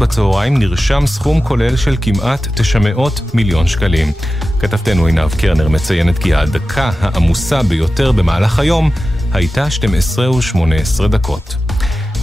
בצהריים נרשם סכום כולל של כמעט 900 מיליון שקלים. כתבתנו עינב קרנר מציינת כי הדקה העמוסה ביותר במהלך היום הייתה 12 ו-18 דקות.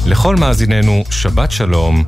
לכל מאזיננו, שבת שלום,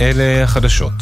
אלה החדשות.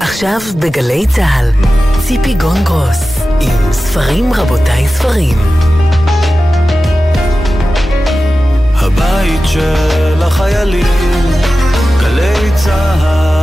עכשיו בגלי צה"ל, ציפי גונגרוס, עם ספרים רבותיי ספרים. הבית של החיילים, גלי צה"ל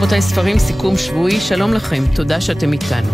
רבותיי, ספרים, סיכום שבועי, שלום לכם, תודה שאתם איתנו.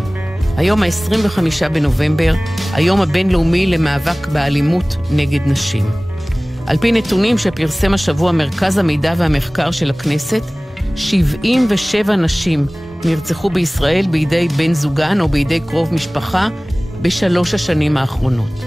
היום ה-25 בנובמבר, היום הבינלאומי למאבק באלימות נגד נשים. על פי נתונים שפרסם השבוע מרכז המידע והמחקר של הכנסת, 77 נשים נרצחו בישראל בידי בן זוגן או בידי קרוב משפחה בשלוש השנים האחרונות.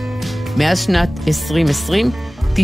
מאז שנת 2020, 93%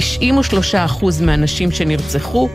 מהנשים שנרצחו,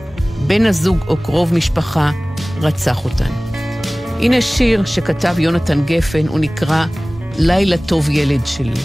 בן הזוג או קרוב משפחה רצח אותן. הנה שיר שכתב יונתן גפן, הוא נקרא לילה טוב ילד שלי.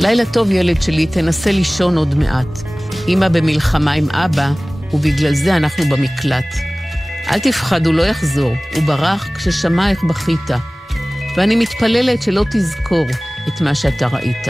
לילה טוב ילד שלי, תנסה לישון עוד מעט. אמא במלחמה עם אבא, ובגלל זה אנחנו במקלט. אל תפחד, הוא לא יחזור, הוא ברח כששמע איך בכית. ואני מתפללת שלא תזכור את מה שאתה ראית.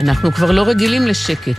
אנחנו כבר לא רגילים לשקט.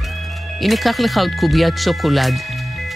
הנה, קח לך עוד קוביית שוקולד.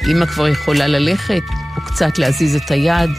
אמא כבר יכולה ללכת, או קצת להזיז את היד.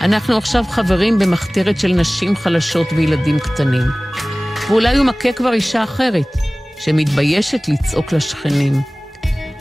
אנחנו עכשיו חברים במחתרת של נשים חלשות וילדים קטנים. ואולי הוא מכה כבר אישה אחרת, שמתביישת לצעוק לשכנים.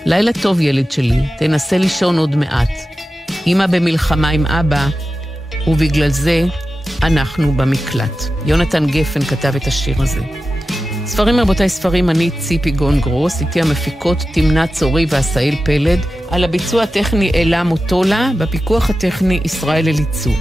לילה טוב, ילד שלי, תנסה לישון עוד מעט. אמא במלחמה עם אבא, ובגלל זה אנחנו במקלט. יונתן גפן כתב את השיר הזה. ספרים רבותיי ספרים, אני ציפי גון גרוס, איתי המפיקות תמנה צורי ועשאל פלד, על הביצוע הטכני אלה מוטולה, בפיקוח הטכני ישראל אליצור.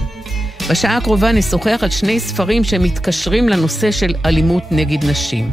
בשעה הקרובה נשוחח על שני ספרים שמתקשרים לנושא של אלימות נגד נשים.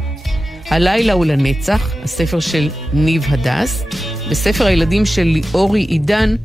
הלילה הוא לנצח, הספר של ניב הדס, וספר הילדים של ליאורי עידן,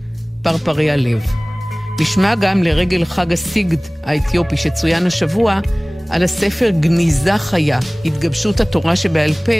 פרפרי הלב. נשמע גם לרגל חג הסיגד האתיופי שצוין השבוע, על הספר גניזה חיה, התגבשות התורה שבעל פה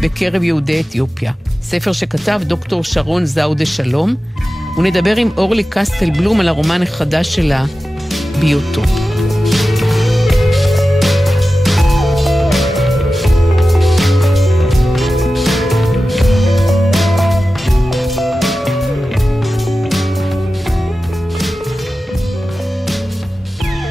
בקרב יהודי אתיופיה. ספר שכתב דוקטור שרון זאודה שלום, ונדבר עם אורלי קסטל בלום על הרומן החדש שלה, ביוטופ.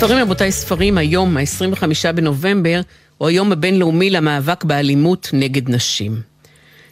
ספרים רבותיי ספרים, היום, ה-25 בנובמבר, הוא היום הבינלאומי למאבק באלימות נגד נשים.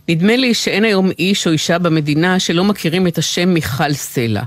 נדמה לי שאין היום איש או אישה במדינה שלא מכירים את השם מיכל סלע.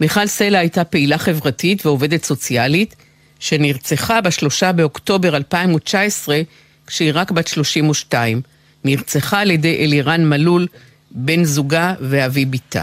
מיכל סלע הייתה פעילה חברתית ועובדת סוציאלית, שנרצחה בשלושה באוקטובר 2019, כשהיא רק בת 32. נרצחה על ידי אלירן מלול, בן זוגה ואבי בתה.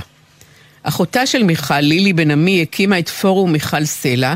אחותה של מיכל, לילי בן עמי, הקימה את פורום מיכל סלע,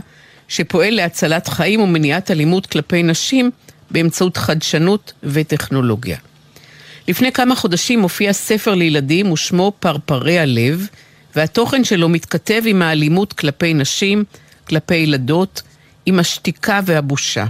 שפועל להצלת חיים ומניעת אלימות כלפי נשים באמצעות חדשנות וטכנולוגיה. לפני כמה חודשים הופיע ספר לילדים ושמו פרפרי הלב, והתוכן שלו מתכתב עם האלימות כלפי נשים, כלפי ילדות, עם השתיקה והבושה.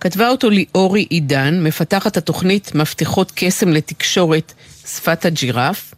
כתבה אותו ליאורי עידן, מפתחת התוכנית מפתחות קסם לתקשורת שפת הג'ירף,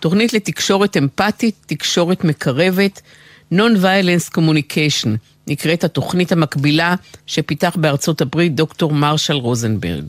תוכנית לתקשורת אמפתית, תקשורת מקרבת, Non-Violence Communication, נקראת התוכנית המקבילה שפיתח בארצות הברית דוקטור מרשל רוזנברג.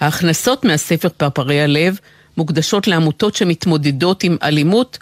ההכנסות מהספר פרפרי הלב מוקדשות לעמותות שמתמודדות עם אלימות,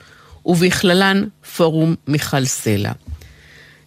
ובכללן פורום מיכל סלע.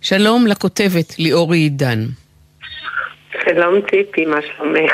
שלום לכותבת ליאורי עידן. שלום ציפי, מה שלומך?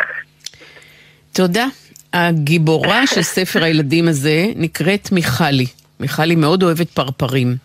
תודה. הגיבורה של ספר הילדים הזה נקראת מיכלי. מיכלי מאוד אוהבת פרפרים.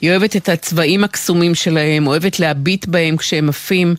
היא אוהבת את הצבעים הקסומים שלהם, אוהבת להביט בהם כשהם עפים,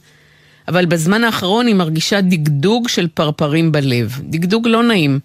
אבל בזמן האחרון היא מרגישה דגדוג של פרפרים בלב. דגדוג לא נעים.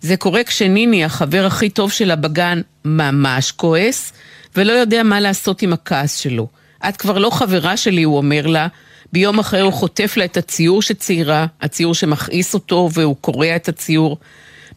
זה קורה כשניני, החבר הכי טוב שלה בגן, ממש כועס, ולא יודע מה לעשות עם הכעס שלו. את כבר לא חברה שלי, הוא אומר לה, ביום אחר הוא חוטף לה את הציור שציירה, הציור שמכעיס אותו והוא קורע את הציור.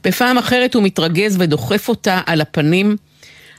בפעם אחרת הוא מתרגז ודוחף אותה על הפנים,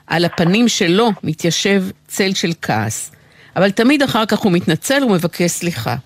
על הפנים שלו מתיישב צל של כעס. אבל תמיד אחר כך הוא מתנצל ומבקש סליחה.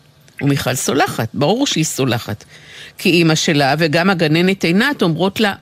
ומיכל סולחת, ברור שהיא סולחת. כי אימא שלה וגם הגננת עינת אומרות לה,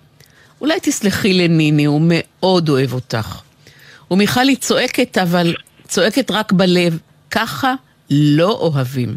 אולי תסלחי לניני, הוא מאוד אוהב אותך. ומיכל היא צועקת, אבל צועקת רק בלב, ככה לא אוהבים.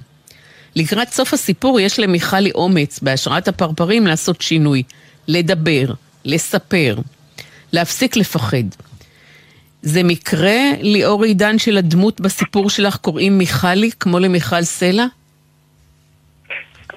לקראת סוף הסיפור יש למיכלי אומץ, בהשראת הפרפרים, לעשות שינוי. לדבר, לספר, להפסיק לפחד. זה מקרה, ליאור עידן, של הדמות בסיפור שלך קוראים מיכלי, כמו למיכל סלע?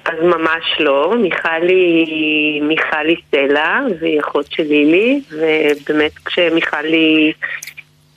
אז ממש לא, מיכלי היא מיכלי סלע, והיא אחות של לילי, ובאמת כשמיכלי,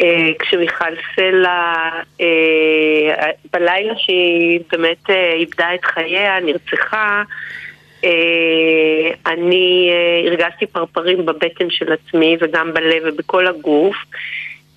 אה, כשמיכל סלע, אה, בלילה שהיא באמת אה, איבדה את חייה, נרצחה, אני הרגשתי פרפרים בבטן של עצמי וגם בלב ובכל הגוף.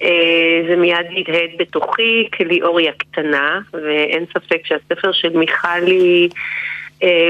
אה, זה מיד הדהד בתוכי כליאורי הקטנה, ואין ספק שהספר של מיכלי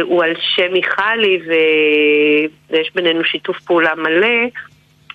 הוא על שם מיכלי ויש בינינו שיתוף פעולה מלא,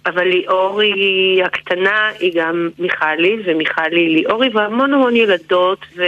אבל ליאורי הקטנה היא גם מיכלי, ומיכלי ליאורי והמון המון ילדות ו...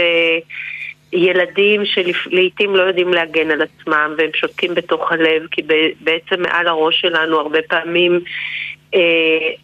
ילדים שלעיתים לא יודעים להגן על עצמם והם שותקים בתוך הלב כי בעצם מעל הראש שלנו הרבה פעמים אה,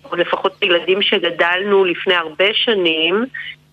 או לפחות ילדים שגדלנו לפני הרבה שנים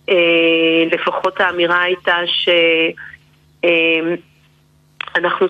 אה, לפחות האמירה הייתה ש... אה,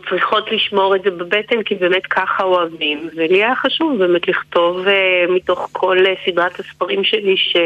צריכות לשמור את זה בבטן כי באמת ככה אוהבים. ולי היה חשוב באמת לכתוב מתוך כל סדרת הספרים שלי ש...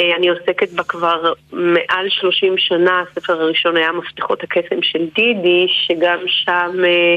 אה, אני עוסקת בה כבר מעל 30 שנה, הספר הראשון היה מפתחות הקסם של דידי, שגם שם אה, אה,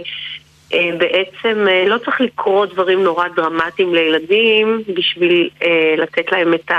בעצם לא צריך לקרוא דברים נורא דרמטיים לילדים בשביל לתת להם את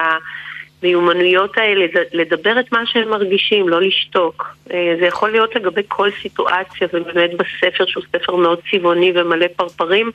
המיומנויות האלה, לדבר את מה שהם מרגישים, לא לשתוק. זה יכול להיות לגבי כל סיטואציה, ובאמת בספר שהוא ספר מאוד צבעוני ומלא פרפרים,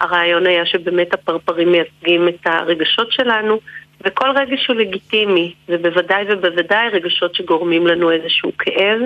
הרעיון היה שבאמת הפרפרים מייצגים את הרגשות שלנו. וכל רגש הוא לגיטימי, ובוודאי ובוודאי רגשות שגורמים לנו איזשהו כאב.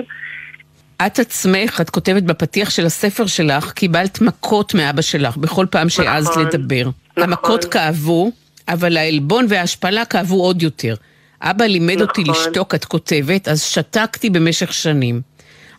את עצמך, את כותבת בפתיח של הספר שלך, קיבלת מכות מאבא שלך בכל פעם שהעזת נכון, לדבר. נכון. המכות כאבו, אבל העלבון וההשפלה כאבו עוד יותר. אבא לימד נכון. אותי לשתוק, את כותבת, אז שתקתי במשך שנים.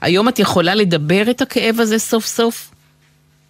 היום את יכולה לדבר את הכאב הזה סוף סוף?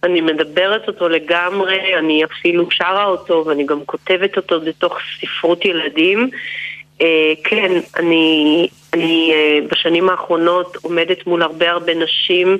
אני מדברת אותו לגמרי, אני אפילו שרה אותו ואני גם כותבת אותו בתוך ספרות ילדים. אה, כן, אני, אני אה, בשנים האחרונות עומדת מול הרבה הרבה נשים,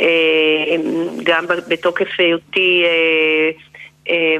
אה, גם בתוקף היותי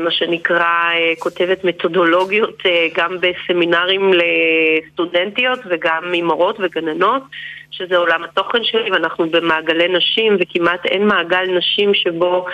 מה שנקרא כותבת מתודולוגיות גם בסמינרים לסטודנטיות וגם ממורות וגננות. שזה עולם התוכן שלי, ואנחנו במעגלי נשים, וכמעט אין מעגל נשים שבו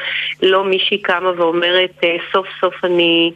לא מישהי קמה ואומרת, סוף סוף אני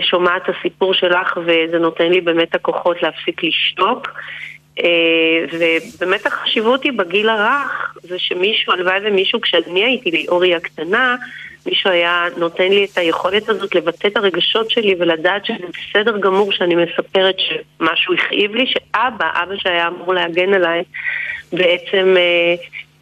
שומעת את הסיפור שלך, וזה נותן לי באמת הכוחות להפסיק לשתוק. אה, ובאמת החשיבות היא בגיל הרך, זה שמישהו, הלוואי ומישהו, כשאני הייתי ליאורי הקטנה, מישהו היה נותן לי את היכולת הזאת לבטא את הרגשות שלי ולדעת שזה בסדר גמור שאני מספרת שמשהו הכאיב לי, שאבא, אבא שהיה אמור להגן עליי, בעצם, אה,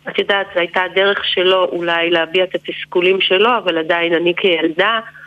את יודעת, זו הייתה הדרך שלו אולי להביע את התסכולים שלו, אבל עדיין אני כילדה אה,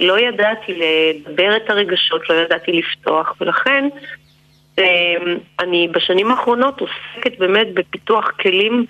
לא ידעתי לדבר את הרגשות, לא ידעתי לפתוח, ולכן אה, אני בשנים האחרונות עוסקת באמת בפיתוח כלים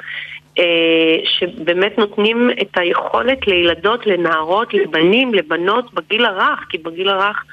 אה, שבאמת נותנים את היכולת לילדות, לנערות, לבנים, לבנות בגיל הרך, כי בגיל הרך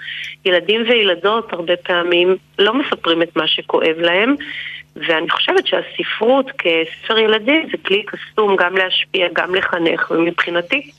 ילדים וילדות הרבה פעמים לא מספרים את מה שכואב להם, ואני חושבת שהספרות כספר ילדים זה כלי קסום גם להשפיע, גם לחנך, ומבחינתי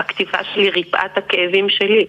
הכתיבה שלי ריפאה את הכאבים שלי.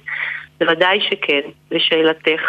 בוודאי שכן, לשאלתך.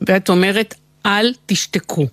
ואת אומרת, אל תשתקו.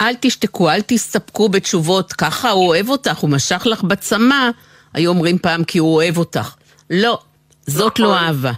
אל תשתקו, אל תסתפקו בתשובות, ככה הוא אוהב אותך, הוא משך לך בצמא, היו אומרים פעם כי הוא אוהב אותך. לא, זאת לא נכון. לא אהבה.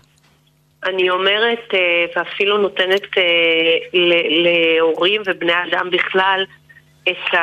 אני אומרת, אה, ואפילו נותנת אה, להורים ובני אדם בכלל את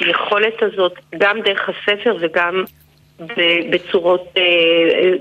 היכולת הזאת, גם דרך הספר וגם בצורות, אה,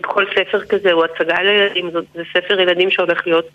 כל ספר כזה הוא הצגה לילדים, זה ספר ילדים שהולך להיות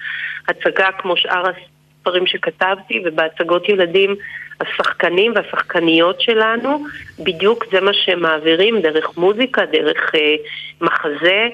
הצגה כמו שאר הספרים שכתבתי, ובהצגות ילדים השחקנים והשחקניות שלנו, בדיוק זה מה שהם מעבירים דרך מוזיקה, דרך אה, מחזה.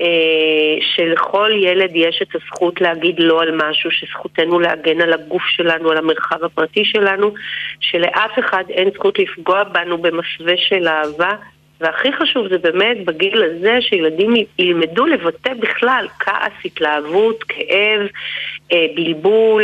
אה, שלכל ילד יש את הזכות להגיד לא על משהו, שזכותנו להגן על הגוף שלנו, על המרחב הפרטי שלנו, שלאף אחד אין זכות לפגוע בנו במסווה של אהבה. והכי חשוב זה באמת בגיל הזה שילדים ילמדו לבטא בכלל כעס, התלהבות, כאב, אה, בלבול.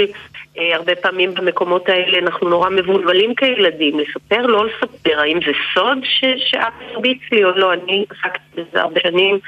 אה, הרבה פעמים במקומות האלה אנחנו נורא מבולבלים כילדים, לספר, לא לספר, האם זה סוד שאף הרביץ לי או לא, אני עסקתי בזה הרבה שנים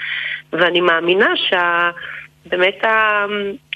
ואני מאמינה שה...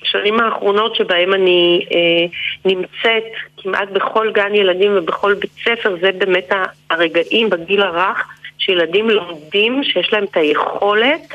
השנים האחרונות שבהם אני אה, נמצאת כמעט בכל גן ילדים ובכל בית ספר זה באמת הרגעים בגיל הרך שילדים לומדים שיש להם את היכולת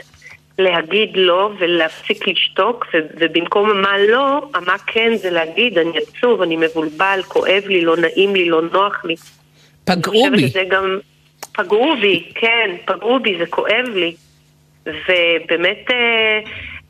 להגיד לא ולהפסיק לשתוק, ובמקום מה לא, מה כן זה להגיד, אני עצוב, אני מבולבל, כואב לי, לא נעים לי, לא נוח לי. פגעו בי. גם... פגעו בי, כן, פגעו בי, זה כואב לי. ובאמת אה,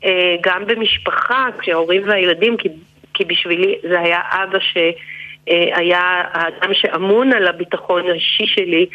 אה, גם במשפחה, כשההורים והילדים, כי, כי בשבילי זה היה אבא שהיה אה, האדם שאמון על הביטחון האישי שלי,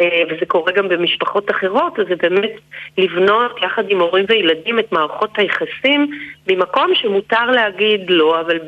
וזה קורה גם במשפחות אחרות, אז זה באמת לבנות יחד עם הורים וילדים את מערכות היחסים ממקום שמותר להגיד לא, אבל,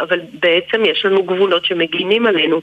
אבל בעצם יש לנו גבולות שמגינים עלינו.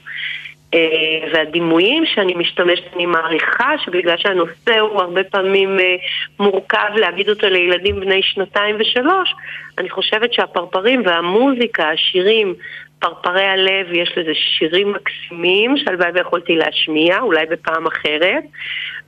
אה, והדימויים שאני משתמשת, אני מעריכה שבגלל שהנושא הוא הרבה פעמים אה, מורכב להגיד אותו לילדים בני שנתיים ושלוש, אני חושבת שהפרפרים והמוזיקה, השירים, פרפרי הלב, יש לזה שירים מקסימים שהלוואי ויכולתי להשמיע, אולי בפעם אחרת,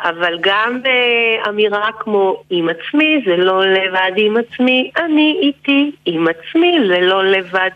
אבל גם באמירה כמו עם עצמי זה לא לבד עם עצמי, אני איתי, עם עצמי זה לא לבד.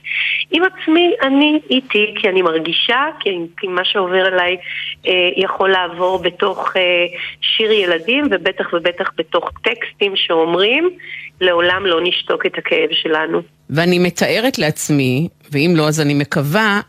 עם עצמי אני איתי, כי אני מרגישה, כי, מה שעובר אליי אה, יכול לעבור בתוך אה, שיר ילדים, ובטח ובטח בתוך טקסטים שאומרים, לעולם לא נשתוק את הכאב שלנו. ואני מתארת לעצמי, ואם לא אז אני מקווה,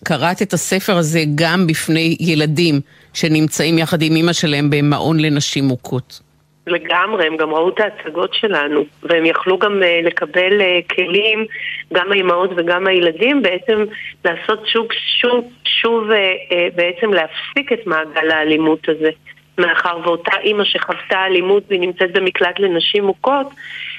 שקראת את הספר הזה גם בפני ילדים שנמצאים יחד עם אימא שלהם במעון לנשים מוכות. לגמרי, הם גם ראו את ההצגות שלנו, והם יכלו גם uh, לקבל uh, כלים, גם האימהות וגם הילדים, בעצם לעשות שוב, שוב, שוב uh, uh, בעצם להפסיק את מעגל האלימות הזה. מאחר ואותה אימא שחוותה אלימות והיא נמצאת במקלט לנשים מוכות,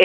uh,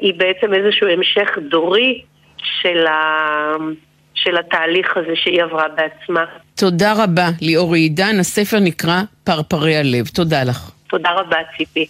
היא בעצם איזשהו המשך דורי של, ה... של התהליך הזה שהיא עברה בעצמה. תודה רבה, ליאורי עידן. הספר נקרא פרפרי הלב. תודה לך. תודה רבה, ציפי.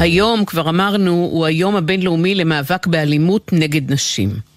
היום, כבר אמרנו, הוא היום הבינלאומי למאבק באלימות נגד נשים.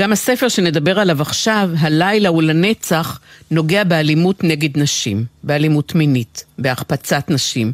גם הספר שנדבר עליו עכשיו, הלילה ולנצח, נוגע באלימות נגד נשים, באלימות מינית, בהחפצת נשים,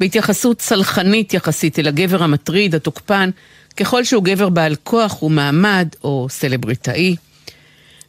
בהתייחסות סלחנית יחסית אל הגבר המטריד, התוקפן, ככל שהוא גבר בעל כוח ומעמד או סלבריטאי.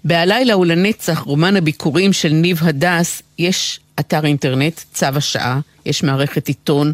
ב"הלילה ולנצח", רומן הביקורים של ניב הדס, יש אתר אינטרנט, צו השעה, יש מערכת עיתון,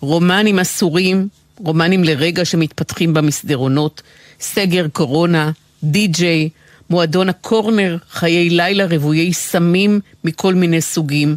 רומנים אסורים, רומנים לרגע שמתפתחים במסדרונות, סגר קורונה, די-ג'יי, מועדון הקורנר, חיי לילה רוויי סמים מכל מיני סוגים,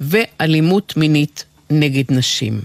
ואלימות מינית נגד נשים.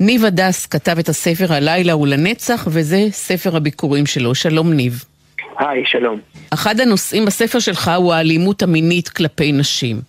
ניב הדס כתב את הספר הלילה ולנצח, וזה ספר הביקורים שלו. שלום ניב. היי, שלום. אחד הנושאים בספר שלך הוא האלימות המינית כלפי נשים.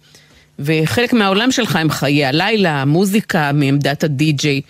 וחלק מהעולם שלך הם חיי הלילה, המוזיקה מעמדת הדי-ג'יי.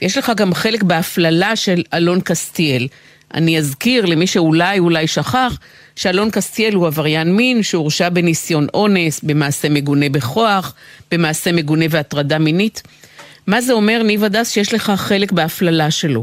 יש לך גם חלק בהפללה של אלון קסטיאל. אני אזכיר למי שאולי אולי שכח, שאלון קסטיאל הוא עבריין מין שהורשע בניסיון אונס, במעשה מגונה בכוח, במעשה מגונה והטרדה מינית. מה זה אומר, ניב הדס, שיש לך חלק בהפללה שלו?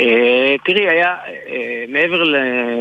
אה, תראי, היה אה, מעבר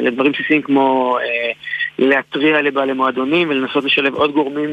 לדברים בסיסיים כמו אה, להתריע לבעלי מועדונים ולנסות לשלב עוד גורמים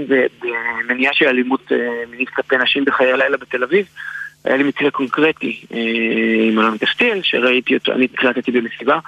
במניעה של אלימות מינית כלפי נשים בחיי הלילה בתל אביב. היה לי מקרה קונקרטי עם אלון קסטיאל, שראיתי אותו, אני הקלטתי במסיבה,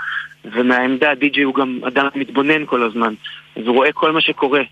ומהעמדה די.ג'יי הוא גם אדם מתבונן כל הזמן, אז הוא רואה כל מה שקורה.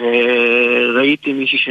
וראיתי מישהי ש...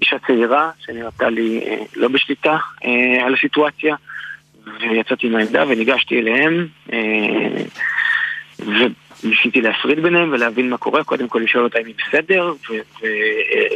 אישה צעירה שנראתה לי אה, לא בשליטה אה, על הסיטואציה ויצאתי מהעמדה וניגשתי אליהם אה, ניסיתי להפריד ביניהם ולהבין מה קורה, קודם כל לשאול אותה אם היא בסדר, והאם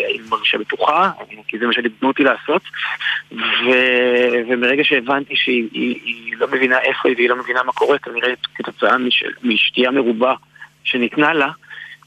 היא מרגישה בטוחה, כי זה מה שלימדו אותי לעשות. ו... ומרגע שהבנתי שהיא היא, היא לא מבינה איפה היא והיא לא מבינה מה קורה, כנראה כתוצאה מש... משתייה מרובה שניתנה לה,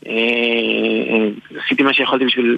אה, עשיתי מה שיכולתי בשביל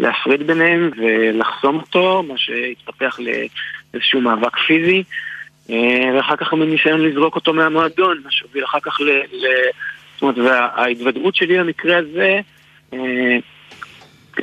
להפריד ביניהם ולחסום אותו, מה שהתפתח לאיזשהו מאבק פיזי. אה, ואחר כך מין ניסיון לזרוק אותו מהמועדון, מה שהוביל אחר כך ל... ל... זאת אומרת, וההתוודעות שלי למקרה הזה, אה,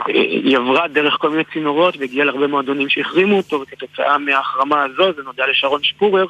היא עברה דרך כל מיני צינורות והגיעה להרבה מועדונים שהחרימו אותו, וכתוצאה מההחרמה הזו זה נודע לשרון שפורר,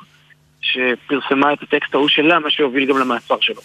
שפרסמה את הטקסט ההוא שלה, מה שהוביל גם למעצר שלו.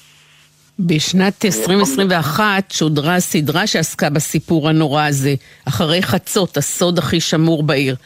בשנת 2021 שודרה סדרה שעסקה בסיפור הנורא הזה, אחרי חצות, הסוד הכי שמור בעיר.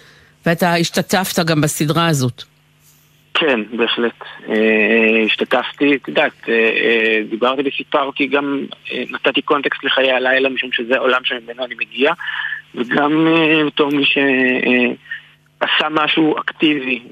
ואתה השתתפת גם בסדרה הזאת. כן, בהחלט. אה, השתתפתי, את יודעת, אה, אה, דיברתי וסיפרתי, גם נתתי קונטקסט לחיי הלילה, משום שזה העולם שממנו אני מגיע, וגם בתור מי שעשה משהו אקטיבי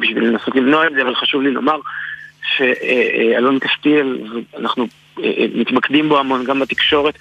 בשביל לנסות למנוע את זה, אבל חשוב לי לומר שאלון קסטיאל, אנחנו מתמקדים בו המון, גם בתקשורת.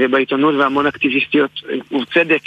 ובעיתונות והמון אקטיביסטיות, ובצדק,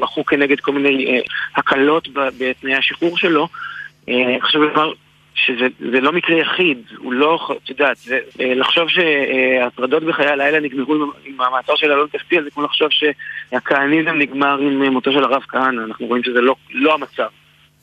מחו כנגד כל מיני הקלות בתנאי השחרור שלו. חשוב לומר שזה לא מקרה יחיד, הוא לא, את יודעת, לחשוב שההטרדות בחיי הלילה נגמרו עם המעצר של אלון כספי, זה כמו לחשוב שהכהניזם נגמר עם מותו של הרב כהנא, אנחנו רואים שזה לא, לא המצב.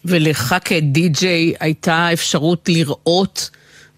ולך כדי-ג'יי הייתה אפשרות לראות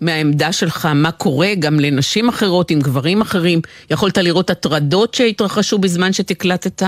מהעמדה שלך מה קורה גם לנשים אחרות עם גברים אחרים? יכולת לראות הטרדות שהתרחשו בזמן שתקלטת?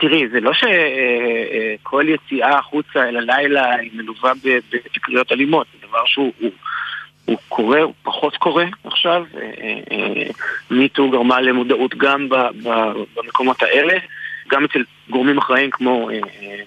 תראי, זה לא שכל יציאה החוצה אל הלילה היא מלווה בתקריות אלימות, זה דבר שהוא הוא, הוא קורה, הוא פחות קורה עכשיו. מיטו גרמה למודעות גם במקומות האלה, גם אצל גורמים אחראים כמו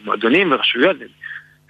מועדונים ורשויות,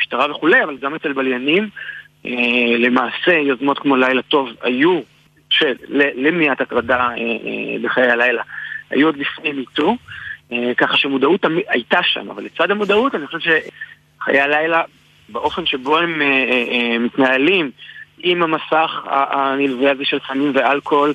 משטרה וכולי, אבל גם אצל בליינים. אה, למעשה יוזמות כמו לילה טוב היו, של, למניעת הטרדה אה, אה, בחיי הלילה, היו עוד לפני מיטו, ככה שמודעות הייתה שם, אבל לצד המודעות אני חושב שחיי הלילה, באופן שבו הם מתנהלים, עם המסך הנלווה הזה של סמים ואלכוהול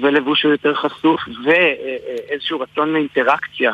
ולבוש יותר חשוף ואיזשהו רצון לאינטראקציה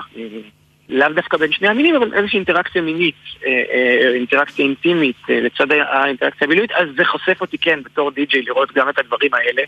לאו דווקא בין שני המינים, אבל איזושהי אינטראקציה מינית, אה, אה, אינטראקציה אינטימית אה, לצד האינטראקציה המילואית, אז זה חושף אותי כן בתור די-ג'יי לראות גם את הדברים האלה.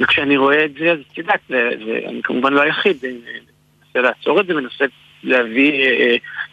וכשאני רואה את זה, אז את יודעת, אני כמובן לא היחיד, מנסה לעצור את זה, מנסה להביא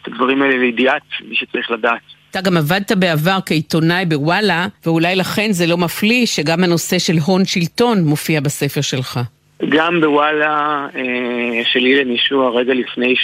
את הדברים האלה לידיעת מי שצריך לדעת. אתה גם עבדת בעבר כעיתונאי בוואלה, ואולי לכן זה לא מפליא שגם הנושא של הון שלטון מופיע בספר שלך. גם בוואלה אה, של אילן ישוע רגע לפני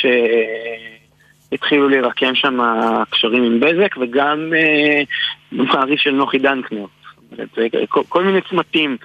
שהתחילו להירקם שם הקשרים עם בזק וגם אה, במעריף של נוחי דנקנר. כל, כל מיני צמתים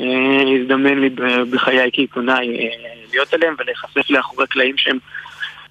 אה, הזדמן לי בחיי כעיתונאי להיות עליהם ולהיחשף לאחורי קלעים שהם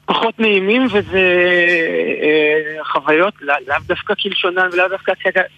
פחות נעימים וזה חוויות לאו דווקא כלשונן ולאו דווקא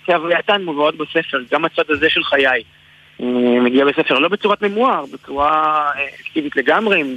כהווייתן מובאות בספר, גם הצד הזה של חיי. מגיע בספר לא בצורת ממואר, בצורה אקטיבית לגמרי, עם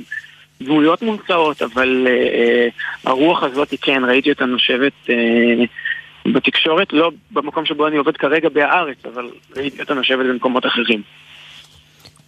דמויות מומצאות, אבל uh, הרוח הזאת, כן, ראיתי אותה נושבת בתקשורת, לא במקום שבו אני עובד כרגע בהארץ, אבל ראיתי אותה נושבת במקומות אחרים.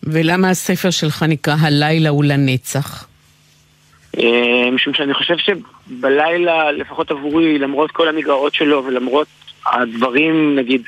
ולמה הספר שלך נקרא הלילה הוא לנצח? משום שאני חושב שבלילה, לפחות עבורי, למרות כל המגרעות שלו ולמרות הדברים, נגיד,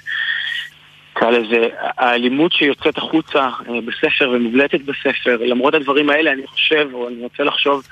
נקרא לזה, האלימות שיוצאת החוצה אה, בספר ומובלטת בספר, למרות הדברים האלה אני חושב, או אני רוצה לחשוב,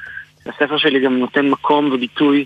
שהספר שלי גם נותן מקום וביטוי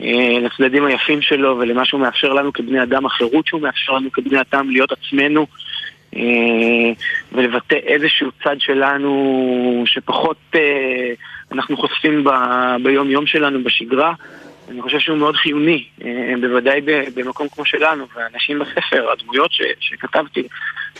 אה, לצדדים היפים שלו ולמה שהוא מאפשר לנו כבני אדם, החירות שהוא מאפשר לנו כבני אדם להיות עצמנו אה, ולבטא איזשהו צד שלנו שפחות אנחנו חושפים ביום יום שלנו, בשגרה. אני חושב שהוא מאוד חיוני, אה, בוודאי במקום כמו שלנו, ואנשים בספר, הדמויות ש, שכתבתי,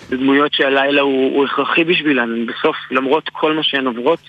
זה דמויות שהלילה הוא, הוא הכרחי בשבילנו, בסוף, למרות כל מה שהן עוברות,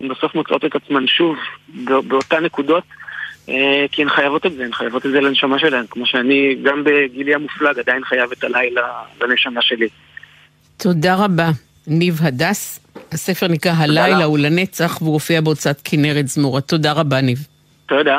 הן בסוף מוצאות את עצמן שוב באותן נקודות, אה, כי הן חייבות את זה, הן חייבות את זה לנשמה שלהן, כמו שאני, גם בגילי המופלג, עדיין חייב את הלילה לנשמה שלי. תודה רבה. ניב הדס, הספר נקרא הלילה הוא לנצח, והוא הופיע בהוצאת כנרת זמורה. תודה רבה, ניב. תודה.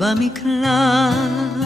במקלט.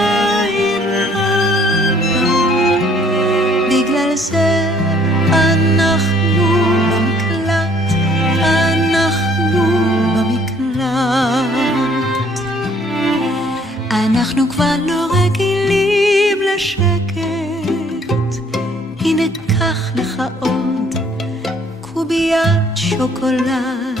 שוקולד.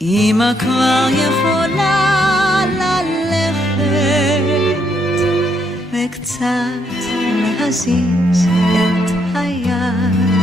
אמא כבר יכולה ללכת וקצת להזיז את היד.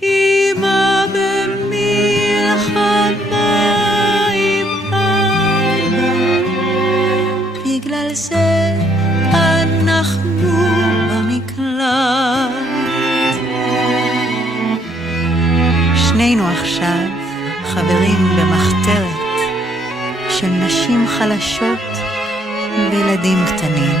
וילדים קטנים.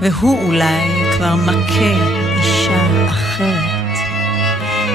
והוא אולי כבר מכה אישה אחרת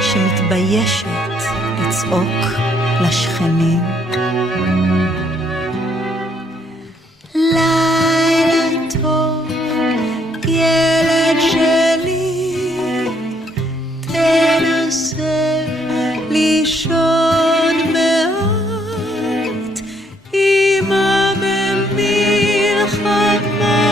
שמתביישת לצעוק לשכנים.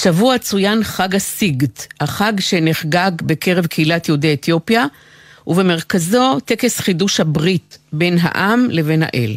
השבוע צוין חג הסיגד, החג שנחגג בקרב קהילת יהודי אתיופיה, ובמרכזו טקס חידוש הברית בין העם לבין האל.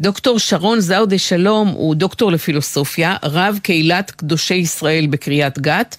דוקטור שרון זאודה שלום הוא דוקטור לפילוסופיה, רב קהילת קדושי ישראל בקריית גת,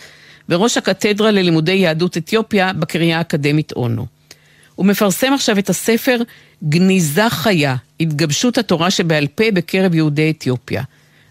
וראש הקתדרה ללימודי יהדות אתיופיה בקריה האקדמית אונו. הוא מפרסם עכשיו את הספר גניזה חיה, התגבשות התורה שבעל פה בקרב יהודי אתיופיה.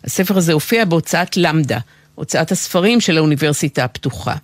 הספר הזה הופיע בהוצאת למדה, הוצאת הספרים של האוניברסיטה הפתוחה.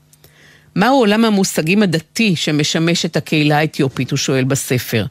מהו עולם המושגים הדתי שמשמש את הקהילה האתיופית, הוא שואל בספר.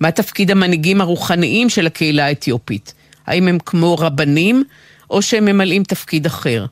מה תפקיד המנהיגים הרוחניים של הקהילה האתיופית? האם הם כמו רבנים, או שהם ממלאים תפקיד אחר?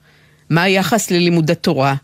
מה היחס ללימוד התורה?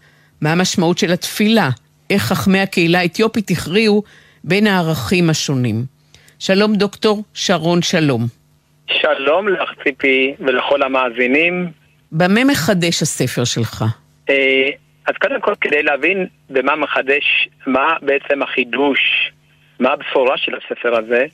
מה המשמעות של התפילה? איך חכמי הקהילה האתיופית הכריעו בין הערכים השונים? שלום דוקטור שרון שלום. שלום לך ציפי ולכל המאזינים. במה מחדש הספר שלך? אה, אז קודם כל כדי להבין במה מחדש, מה בעצם החידוש, מה הבשורה של הספר הזה,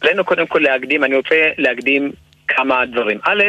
עלינו קודם כל להקדים, אני רוצה להקדים כמה דברים. א',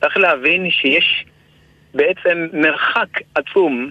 צריך להבין שיש בעצם מרחק עצום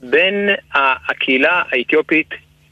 בין הקהילה האתיופית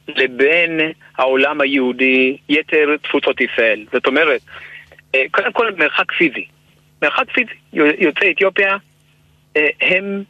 לבין העולם היהודי, יתר תפוצות ישראל. זאת אומרת, אה, קודם כל מרחק פיזי. מרחק פיזי. יוצאי אתיופיה אה, הם,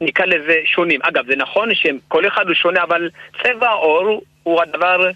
נקרא לזה, שונים. אגב, זה נכון שכל אחד הוא שונה, אבל צבע העור הוא הדבר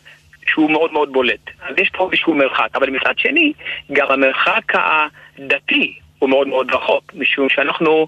שהוא מאוד מאוד בולט. אז יש פה איזשהו מרחק. אבל מצד שני, גם המרחק הדתי הוא מאוד מאוד רחוק, משום שאנחנו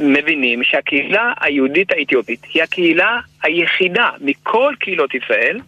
מבינים שהקהילה היהודית האתיופית היא הקהילה היחידה מכל קהילות ישראל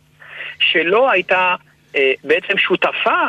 שלא הייתה אה, בעצם שותפה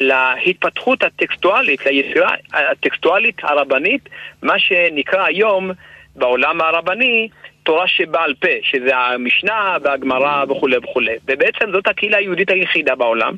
להתפתחות הטקסטואלית, ליצירה הטקסטואלית הרבנית, מה שנקרא היום בעולם הרבני תורה שבעל פה, שזה המשנה והגמרא וכולי וכולי. ובעצם זאת הקהילה היהודית היחידה בעולם,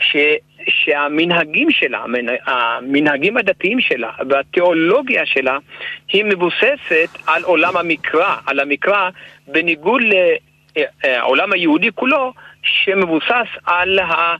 ש, שהמנהגים שלה, המנהגים הדתיים שלה והתיאולוגיה שלה, היא מבוססת על עולם המקרא, על המקרא בניגוד לעולם היהודי כולו, שמבוסס על, ה,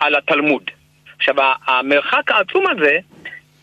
על התלמוד. עכשיו, המרחק העצום הזה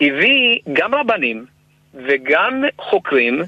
הביא גם רבנים וגם חוקרים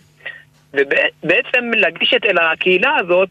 ובעצם לגשת אל הקהילה הזאת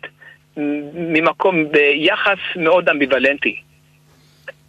ממקום, ביחס מאוד אמביוולנטי.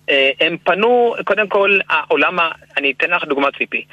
אה, הם פנו, קודם כל, העולם, אני אתן לך דוגמה ציפי.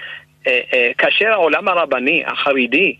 אה, אה, כאשר העולם הרבני, החרדי,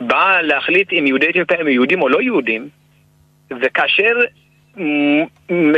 בא להחליט אם יהודי אתיופיה הם יהודים או לא יהודים, וכאשר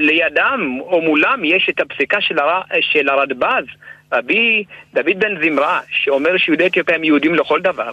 לידם או מולם יש את הפסיקה של, הר... של הרדב"ז, רבי דוד בן זמרה, שאומר שיהודי אתיופיה הם יהודים לכל דבר,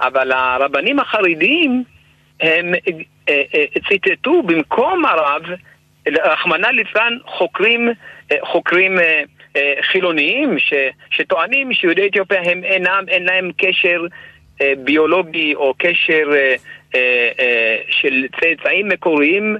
אבל הרבנים החרדיים הם אה, אה, ציטטו במקום הרב, רחמנא ליצלן, חוקרים, אה, חוקרים חילוניים ש, שטוענים שיהודי אתיופיה הם אינם, אין להם קשר ביולוגי או קשר של צאצאים מקוריים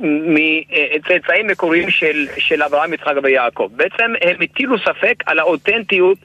מצאצאים מקוריים של, של אברהם, יצחק ויעקב. בעצם הם הטילו ספק על האותנטיות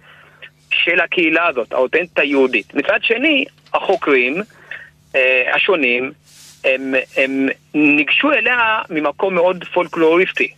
של הקהילה הזאת, האותנטית היהודית. מצד שני, החוקרים אה, השונים, הם, הם ניגשו אליה ממקום מאוד פולקלוריסטי.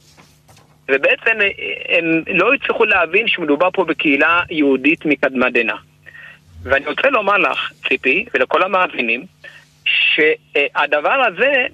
ובעצם הם לא הצליחו להבין שמדובר פה בקהילה יהודית מקדמת דנא. ואני רוצה לומר לך, ציפי, ולכל המאזינים, שהדבר הזה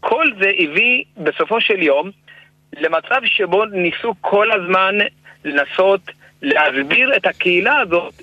כל זה הביא בסופו של יום למצב שבו ניסו כל הזמן לנסות להסביר את הקהילה הזאת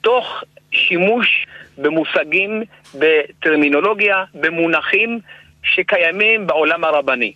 תוך שימוש במושגים, בטרמינולוגיה, במונחים שקיימים בעולם הרבני.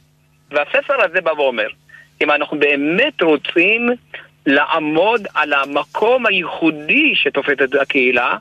והספר הזה בא ואומר, אם אנחנו באמת רוצים לעמוד על המקום הייחודי שתופס את הקהילה,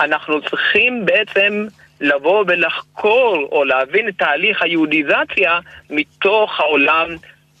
אנחנו צריכים בעצם לבוא ולחקור או להבין את תהליך היהודיזציה מתוך העולם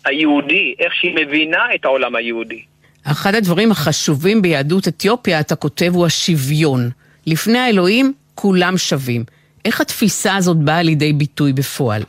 היהודי, איך שהיא מבינה את העולם היהודי. אחד הדברים החשובים ביהדות אתיופיה, אתה כותב, הוא השוויון. לפני האלוהים כולם שווים. איך התפיסה הזאת באה לידי ביטוי בפועל?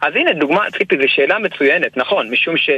אז הנה דוגמה, ציפי, זו שאלה מצוינת, נכון, משום ש...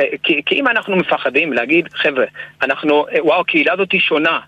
אה, כי, כי אם אנחנו מפחדים להגיד, חבר'ה, אנחנו, אה, וואו, הקהילה הזאת היא שונה,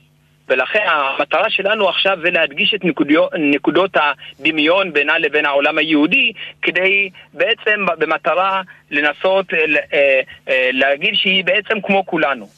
ולכן המטרה שלנו עכשיו זה להדגיש את נקודיות, נקודות הדמיון בינה לבין העולם היהודי, כדי בעצם במטרה לנסות אה, אה, להגיד שהיא בעצם כמו כולנו.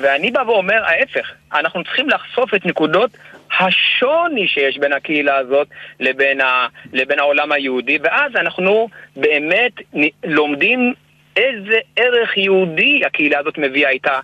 ואני בא ואומר ההפך, אנחנו צריכים לחשוף את נקודות השוני שיש בין הקהילה הזאת לבין, ה, לבין העולם היהודי, ואז אנחנו באמת לומדים איזה ערך יהודי הקהילה הזאת מביאה איתה אה,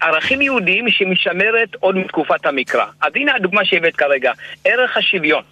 ערכים יהודיים שמשמרת עוד מתקופת המקרא. אז הנה הדוגמה שהבאת כרגע, ערך השוויון.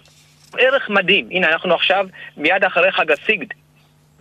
ערך מדהים. הנה, אנחנו עכשיו מיד אחרי חג הסיגד.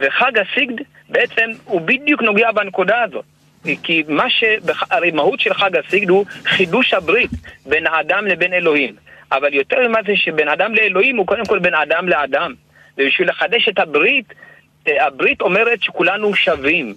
וחג הסיגד בעצם הוא בדיוק נוגע בנקודה הזאת. כי מה ש... הרי מהות של חג הסיגד הוא חידוש הברית בין האדם לבין אלוהים. אבל יותר ממה זה שבין אדם לאלוהים הוא קודם כל בין אדם לאדם. ובשביל לחדש את הברית, אה, הברית אומרת שכולנו שווים.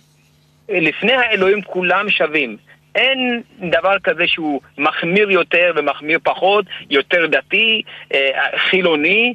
לפני האלוהים כולם שווים. אין דבר כזה שהוא מחמיר יותר ומחמיר פחות, יותר דתי, אה, חילוני,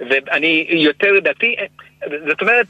ואני יותר דתי. זאת אומרת,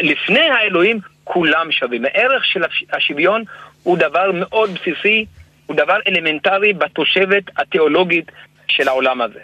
לפני האלוהים כולם שווים. הערך של השוויון הוא דבר מאוד בסיסי, הוא דבר אלמנטרי בתושבת התיאולוגית של העולם הזה.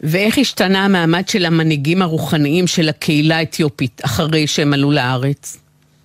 ואיך השתנה המעמד של המנהיגים הרוחניים של הקהילה האתיופית אחרי שהם עלו לארץ?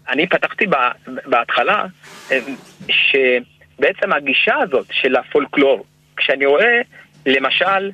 אני פתחתי בהתחלה אה, שבעצם הגישה הזאת של הפולקלור, כשאני רואה למשל,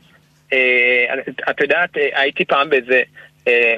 אה, את יודעת, הייתי פעם באיזה, אה,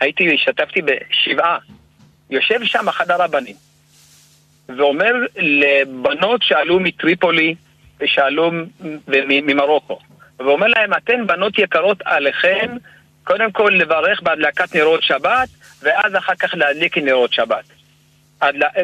הייתי, השתתפתי בשבעה, יושב שם אחד הרבנים ואומר לבנות שעלו מטריפולי ושעלו ממרוקו ואומר להם, אתן בנות יקרות עליכם, קודם כל לברך בהדלקת נרות שבת, ואז אחר כך להדליק נרות שבת.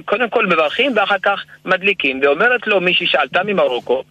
קודם כל מברכים ואחר כך מדליקים, ואומרת לו מישהי שעלתה ממרוקו,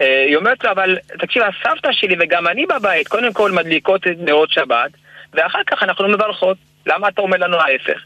אה, היא אומרת לו, אבל תקשיב, הסבתא שלי וגם אני בבית, קודם כל מדליקות את נרות שבת, ואחר כך אנחנו מברכות. למה אתה אומר לנו ההפך?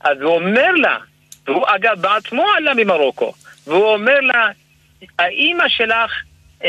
אז הוא אומר לה, והוא אגב בעצמו עלה ממרוקו, והוא אומר לה, האימא שלך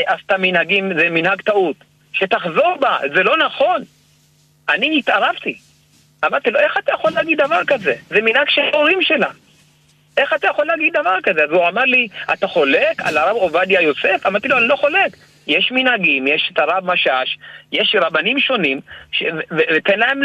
עשתה מנהגים, זה מנהג טעות, שתחזור בה, זה לא נכון. אני התערבתי. אמרתי לו, איך אתה יכול להגיד דבר כזה? זה מנהג של ההורים שלה. איך אתה יכול להגיד דבר כזה? אז הוא אמר לי, אתה חולק על הרב עובדיה יוסף? אמרתי לו, אני לא חולק. יש מנהגים, יש את הרב משאש, יש רבנים שונים, ש... ותן להם,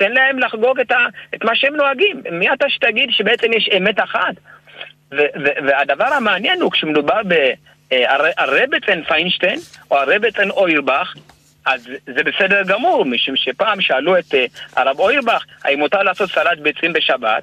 להם לחגוג את, ה... את מה שהם נוהגים. מי אתה שתגיד שבעצם יש אמת אחת? ו... והדבר המעניין הוא כשמדובר ברבצן אה, פיינשטיין או הרבצן אוירבך, אז זה בסדר גמור, משום שפעם שאלו את uh, הרב אוירבך האם מותר לעשות סלט ביצים בשבת,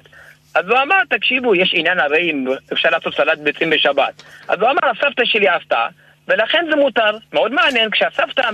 אז הוא אמר, תקשיבו, יש עניין הרי אם אפשר לעשות סלט ביצים בשבת. אז הוא אמר, הסבתא שלי עשתה, ולכן זה מותר. מאוד מעניין, כשהסבתא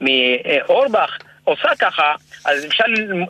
מאורבך עושה ככה, אז אפשר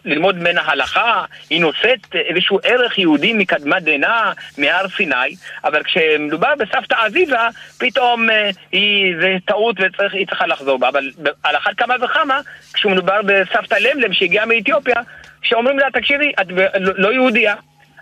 ללמוד ממנה הלכה, היא נושאת איזשהו ערך יהודי מקדמת דנא, מהר סיני, אבל כשמדובר בסבתא עזיזה, פתאום אה, היא, זה טעות והיא צריכה לחזור בה. אבל על אחת כמה וכמה, כשמדובר בסבתא למלם שהגיעה מאתיופיה, שאומרים לה, תקשיבי, את לא, לא יהודייה.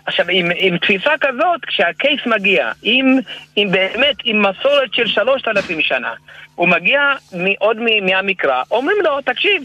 עכשיו, עם, עם תפיסה כזאת, כשהקייס מגיע, עם, עם באמת, עם מסורת של שלושת אלפים שנה, הוא מגיע עוד מהמקרא, אומרים לו, תקשיב,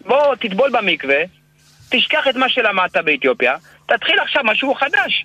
בוא תטבול במקווה, תשכח את מה שלמדת באתיופיה, תתחיל עכשיו משהו חדש.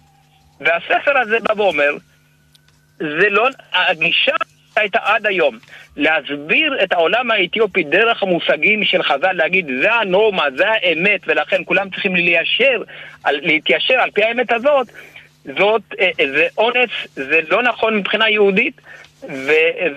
והספר הזה בא ואומר, זה לא, הגישה הייתה עד היום להסביר את העולם האתיופי דרך המושגים של חז"ל, להגיד זה הנורמה, זה האמת, ולכן כולם צריכים ליישר, להתיישר על פי האמת הזאת, זאת, אה, זה אונס, זה לא נכון מבחינה יהודית, ו,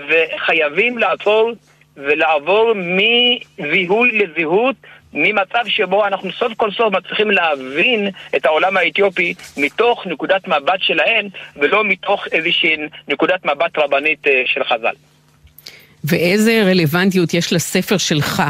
וחייבים לעצור ולעבור מזיהוי לזהות, ממצב שבו אנחנו סוף כל סוף מצליחים להבין את העולם האתיופי מתוך נקודת מבט שלהם, ולא מתוך איזושהי נקודת מבט רבנית אה, של חז"ל. ואיזה רלוונטיות יש לספר שלך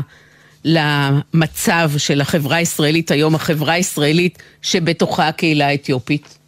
למצב של החברה הישראלית היום, החברה הישראלית שבתוכה הקהילה האתיופית?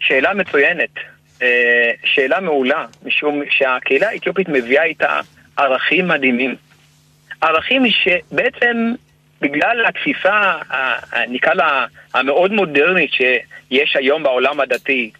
שאלה מצוינת, אה, שאלה מעולה, משום שהקהילה האתיופית מביאה איתה ערכים מדהימים. ערכים שבעצם בגלל התפיסה, נקרא לה, המאוד מודרנית שיש היום בעולם הדתי,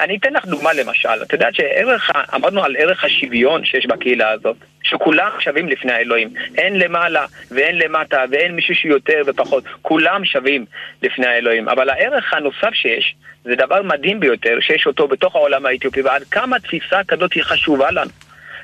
אני אתן לך דוגמה למשל, את יודעת שערך, אמרנו על ערך השוויון שיש בקהילה הזאת, שכולם שווים לפני האלוהים, אין למעלה ואין למטה ואין מישהו שיותר ופחות, כולם שווים לפני האלוהים, אבל הערך הנוסף שיש, זה דבר מדהים ביותר, שיש אותו בתוך העולם האתיופי, ועד כמה תפיסה כזאת היא חשובה לנו,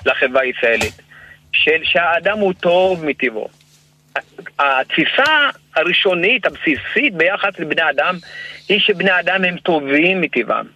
לחברה הישראלית, של שהאדם הוא טוב מטבעו. התפיסה הראשונית, הבסיסית ביחס לבני אדם, היא שבני אדם הם טובים מטבעם.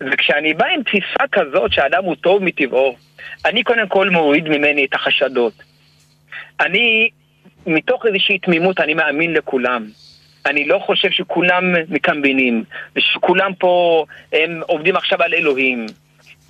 וכשאני בא עם תפיסה כזאת שהאדם הוא טוב מטבעו, אני קודם כל מוריד ממני את החשדות. אני, מתוך איזושהי תמימות, אני מאמין לכולם. אני לא חושב שכולם מקמבינים, ושכולם פה הם עובדים עכשיו על אלוהים.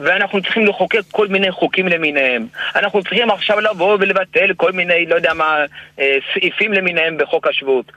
ואנחנו צריכים לחוקק כל מיני חוקים למיניהם. אנחנו צריכים עכשיו לבוא ולבטל כל מיני, לא יודע מה, אה, סעיפים למיניהם בחוק השבות.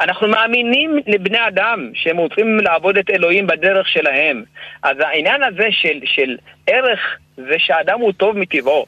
אנחנו מאמינים לבני אדם שהם רוצים לעבוד את אלוהים בדרך שלהם. אז העניין הזה של, של ערך זה שהאדם הוא טוב מטבעו.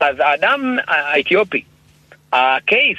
אז האדם האתיופי, הקייס,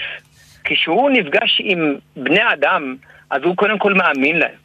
כשהוא נפגש עם בני אדם, אז הוא קודם כל מאמין להם.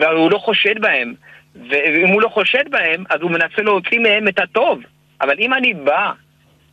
והוא לא חושד בהם. ואם הוא לא חושד בהם, אז הוא מנסה להוציא מהם את הטוב. אבל אם אני בא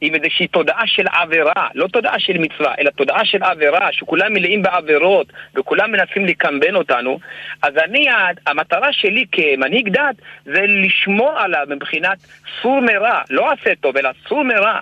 עם איזושהי תודעה של עבירה, לא תודעה של מצווה, אלא תודעה של עבירה, שכולם מלאים בעבירות וכולם מנסים לקמבן אותנו, אז אני, המטרה שלי כמנהיג דת זה לשמור עליו מבחינת סור מרע, לא עשה טוב, אלא סור מרע.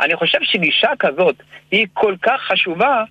אני חושב שגישה כזאת היא כל כך חשובה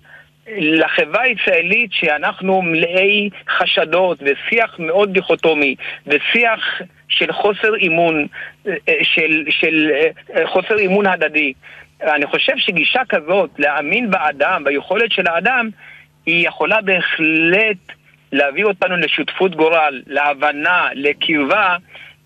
לחברה הישראלית שאנחנו מלאי חשדות ושיח מאוד דיכוטומי ושיח של חוסר אימון, אה, של, של אה, חוסר אימון הדדי. אני חושב שגישה כזאת, להאמין באדם, ביכולת של האדם, היא יכולה בהחלט להביא אותנו לשותפות גורל, להבנה, לקרבה,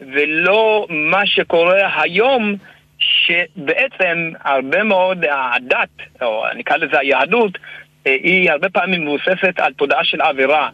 ולא מה שקורה היום, שבעצם הרבה מאוד הדת, או נקרא לזה היהדות, היא הרבה פעמים מבוססת על תודעה של עבירה,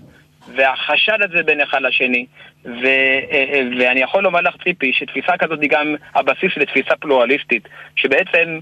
והחשד הזה בין אחד לשני. ו, אה, אה, ואני יכול לומר לך, ציפי, שתפיסה כזאת היא גם הבסיס לתפיסה פלורליסטית, שבעצם,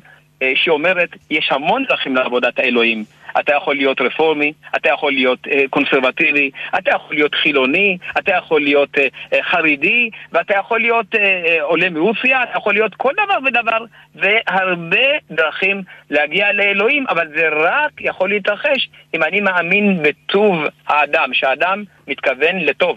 שאומרת, יש המון דרכים לעבודת האלוהים, אתה יכול להיות רפורמי, אתה יכול להיות אה, קונסרבטיבי, אתה יכול להיות חילוני, אתה יכול להיות אה, אה, חרדי, ואתה יכול להיות אה, עולה מרוסיה, אתה יכול להיות כל דבר ודבר, והרבה דרכים להגיע לאלוהים, אבל זה רק יכול להתרחש אם אני מאמין בטוב האדם, שהאדם מתכוון לטוב.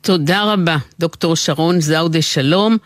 תודה רבה, דוקטור שרון זאודה שלום.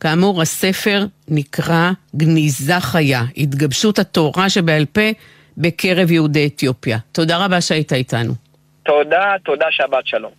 כאמור, הספר נקרא גניזה חיה, התגבשות התורה שבעל פה בקרב יהודי אתיופיה. תודה רבה שהיית איתנו. תודה, תודה, שבת שלום.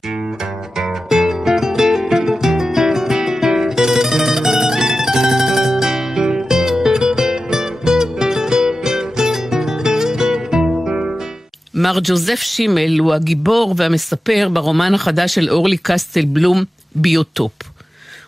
מר ג'וזף שימל הוא הגיבור והמספר ברומן החדש של אורלי קסטל בלום, ביוטופ.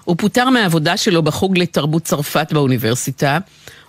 הוא פוטר מהעבודה שלו בחוג לתרבות צרפת באוניברסיטה.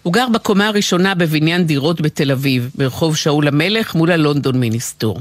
הוא גר בקומה הראשונה בבניין דירות בתל אביב, ברחוב שאול המלך מול הלונדון מיניסטור.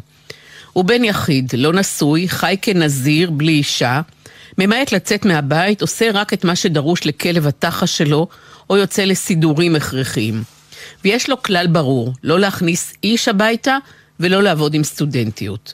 הוא בן יחיד, לא נשוי, חי כנזיר, בלי אישה, ממעט לצאת מהבית, עושה רק את מה שדרוש לכלב התחה שלו, או יוצא לסידורים הכרחיים. ויש לו כלל ברור, לא להכניס איש הביתה ולא לעבוד עם סטודנטיות.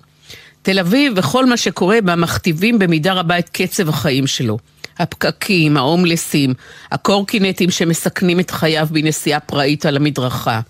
תל אביב וכל מה שקורה בה מכתיבים במידה רבה את קצב החיים שלו. הפקקים, ההומלסים, הקורקינטים שמסכנים את חייו בנסיעה פראית על המדרכה.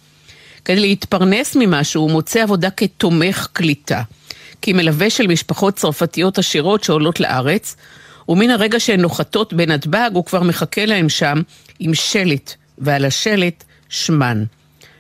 כדי להתפרנס ממשהו הוא מוצא עבודה כתומך קליטה. כמלווה של משפחות צרפתיות עשירות שעולות לארץ, ומן הרגע שהן נוחתות בנתב"ג הוא כבר מחכה להם שם עם שלט, ועל השלט שמן.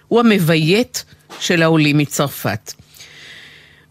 הוא המביית של העולים מצרפת.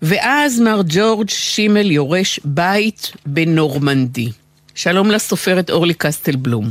ואז מר ג'ורג' שימל יורש בית בנורמנדי. שלום לסופרת אורלי קסטלבלום.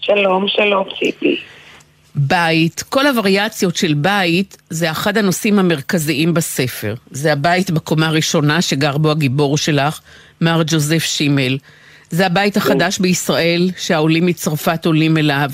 שלום, שלום, ציפי. בית, כל הווריאציות של בית זה אחד הנושאים המרכזיים בספר. זה הבית בקומה הראשונה שגר בו הגיבור שלך, מר ג'וזף שימל. זה הבית החדש בישראל שהעולים מצרפת עולים אליו.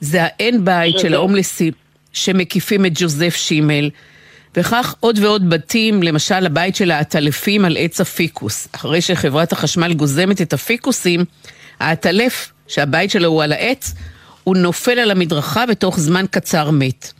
זה האין בית של ההומלסים שמקיפים את ג'וזף שימל. וכך עוד ועוד בתים, למשל הבית של העטלפים על עץ הפיקוס. אחרי שחברת החשמל גוזמת את הפיקוסים, העטלף, שהבית שלו הוא על העץ, הוא נופל על המדרכה ותוך זמן קצר מת.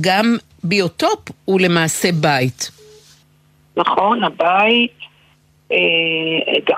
גם ביוטופ הוא למעשה בית. נכון, הבית, אה,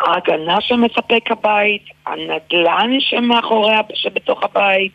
ההגנה שמספק הבית, הנדל"ן שמאחורי, שבתוך הבית,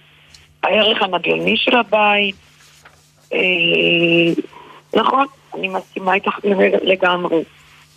הערך הנדל"ני של הבית. נכון, אני מסכימה איתך לגמרי.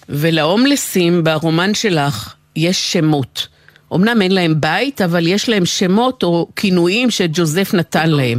ולהומלסים ברומן שלך יש שמות. אמנם אין להם בית, אבל יש להם שמות או כינויים שג'וזף נתן להם.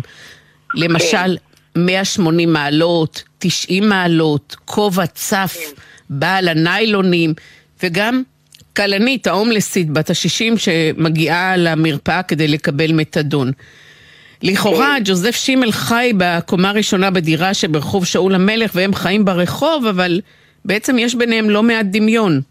למשל, 180 מעלות, 90 מעלות, כובע צף, בעל הניילונים, וגם כלנית, ההומלסית בת ה-60 שמגיעה למרפאה כדי לקבל מתדון. לכאורה, ג'וזף שימל חי בקומה הראשונה בדירה שברחוב שאול המלך, והם חיים ברחוב, אבל בעצם יש ביניהם לא מעט דמיון.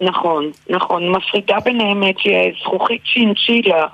נכון, נכון. מפרידה ביניהם את זכוכית שינצ'ילה,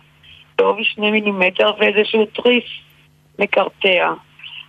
בעובי שני מילימטר ואיזשהו תריס מקרטע.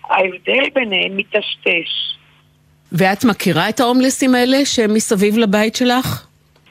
ההבדל ביניהם מטשטש. ואת מכירה את ההומלסים האלה שהם מסביב לבית שלך?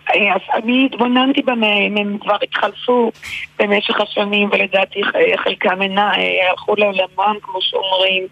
אז אני התבוננתי בהם, הם כבר התחלפו במשך השנים, ולדעתי חלקם אינה, הלכו לעולמם, כמו שאומרים.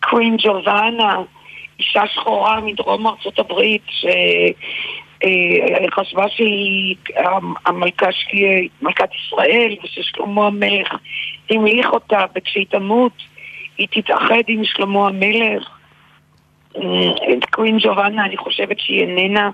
קווין ג'ובאנה, אישה שחורה מדרום ארצות הברית, שחשבה שהיא המלכה מלכת ישראל, וששלמה המלך המליך אותה, וכשהיא תמות, היא תתאחד עם שלמה המלך. קווין ג'ובאנה, אני חושבת שהיא איננה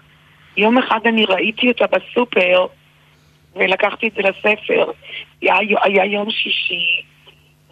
יום אחד אני ראיתי אותה בסופר ולקחתי את זה לספר. היה, היה יום שישי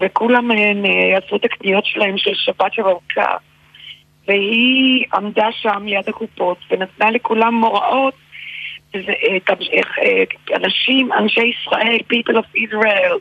וכולם אה, עשו את הקניות שלהם של שבת שבבקה והיא עמדה שם ליד הקופות ונתנה לכולם מוראות אה, אנשים, אנשי ישראל, people of Israel,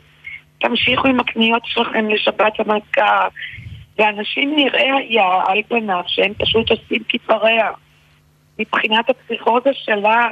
תמשיכו עם הקניות שלכם לשבת המלכה. ואנשים נראה היה על פניו שהם פשוט עושים כפריה מבחינת הפסיכוזה שלה,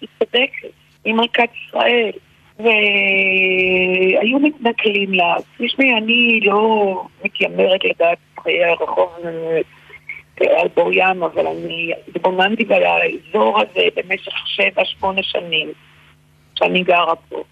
היא צודקת, היא מלכת ישראל. והיו מתנכלים לה. תשמעי, אני לא מתיימרת לדעת חיי הרחוב אה, על בוריין, אבל אני התבוננתי באזור הזה במשך שבע, שמונה שנים שאני גרה פה.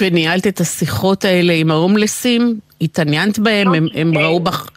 וניהלת את השיחות האלה עם ההומלסים? התעניינת בהם? הם, הם ראו בך...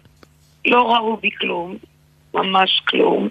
לא ראו בי כלום, ממש כלום.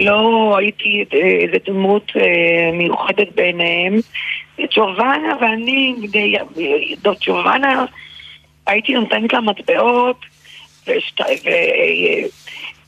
לא הייתי איזה דמות אה, מיוחדת בעיניהם. ג'ובאנה ואני, דוד ג'ובאנה, הייתי נותנת לה מטבעות, ושת... ו...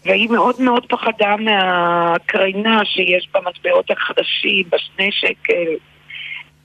והיא מאוד מאוד פחדה מהקרינה שיש במטבעות החדשים, בשני שקל,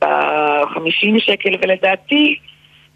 בחמישים שקל, ולדעתי,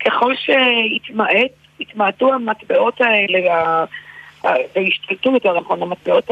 ככל שהתמעטו המטבעות האלה, והשתלטו יותר נכון, המטבעות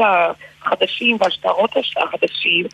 החדשים והשטרות החדשים,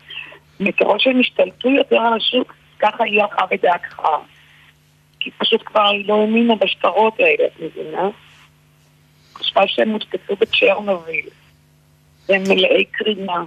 וככל שהם השתלטו יותר על השוק, ככה היא הלכה ודעקה. כי פשוט כבר היא לא האמינה בשטרות האלה, את מבינה? חשבה שהם הותקפו בצ'רנוביל. והם מלאי קרינה.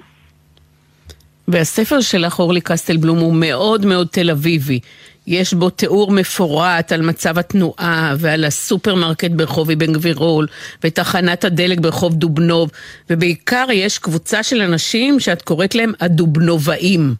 והספר שלך, אורלי קסטלבלום, הוא מאוד מאוד תל אביבי. יש בו תיאור מפורט על מצב התנועה ועל הסופרמרקט ברחוב אבן גבירול ותחנת הדלק ברחוב דובנוב ובעיקר יש קבוצה של אנשים שאת קוראת להם הדובנובאים.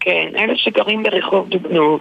כן, אלה שגרים ברחוב דובנוב.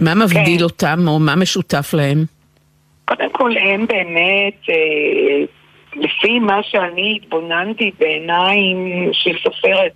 מה מבדיל כן. אותם או מה משותף להם? קודם כל הם באמת, אה, לפי מה שאני התבוננתי בעיניים של סופרת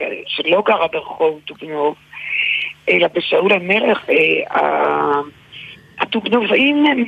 אה, שלא גרה ברחוב דובנוב, אלא בשאול המלך, אה, הדובנובאים הם,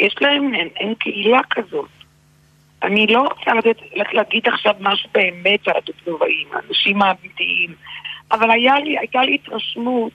יש להם, הם קהילה כזאת. אני לא רוצה לתת, להגיד עכשיו משהו באמת על הדובנובאים, האנשים האמיתיים, אבל לי, הייתה לי התרשמות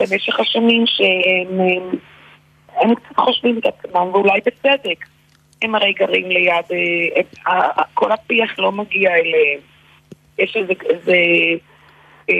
במשך השנים שהם הם, הם קצת חושבים את עצמם, ואולי בצדק. הם הרי גרים ליד, אה, אה, כל הפיח לא מגיע אליהם. יש איזה, איזה אה,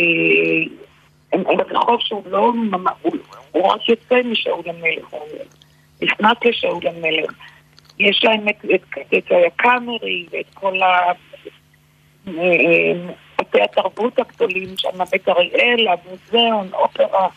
הם, הם רחוב שהוא לא, הוא, הוא רק יוצא משאול המלך, הוא נכנס לשאול המלך. יש להם את, את, את הקאמרי ואת כל ה... בתי התרבות הגדולים שם, בית אריאל, המוזיאון, אופרה.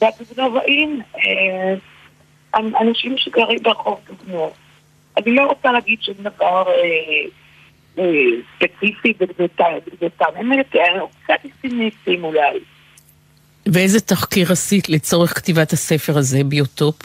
והדובנובאים, אנשים שגרים ברחוב דוגמאות. אני לא רוצה להגיד שום דבר אה, אה, ספציפי בגדותם, הם קצת אסטימיסטים אולי. ואיזה תחקיר עשית לצורך כתיבת הספר הזה, ביוטופ?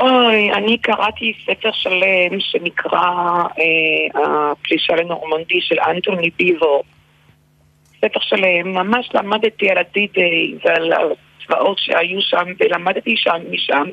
אוי, אני קראתי ספר שלם שנקרא אה, הפלישה לנורמנדי של אנטוני ביבו. ספר שלם, ממש למדתי על הדי-דיי ועל הצבאות שהיו שם, ולמדתי שם משם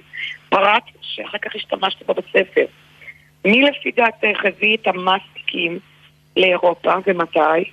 פרט שאחר כך השתמשתי בו בספר. מי לפי דעתך הביא את המאסטיקים לאירופה ומתי?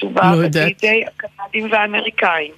תשובה לא בידי הקנדים והאמריקאים.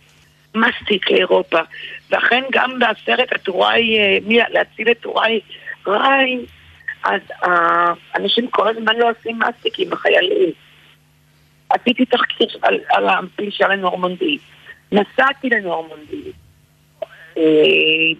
מסטיק לאירופה. ואכן גם בסרט הטוראי, אה, להציל את טוראי ריין, אז האנשים כל הזמן לא עושים מסטיקים, החיילים. עשיתי תחקיר על, על הפלישה לנורמנדי. נסעתי לנורמנדי. אה,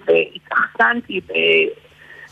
והתאכסנתי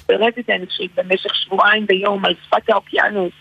ברזידנט במשך שבועיים ביום על שפת האוקיינוס,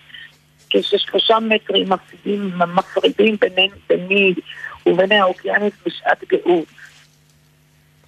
כששלושה מטרים מפרידים, מפרידים ביני, ביני ובין האוקיינוס בשעת גאות.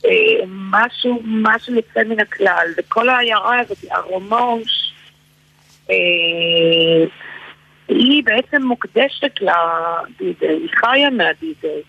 אה, משהו, משהו יוצא מן הכלל, וכל העיירה הזאת, הרומוש, אה, היא בעצם מוקדשת לדידי, היא חיה מהדידי.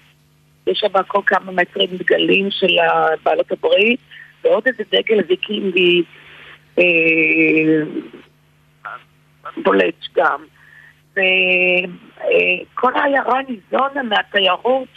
יש שם כל כמה מטרים דגלים של בעלות הברית, ועוד איזה דגל ויקינגי אה, בולט גם. וכל העיירה ניזונה מהתיירות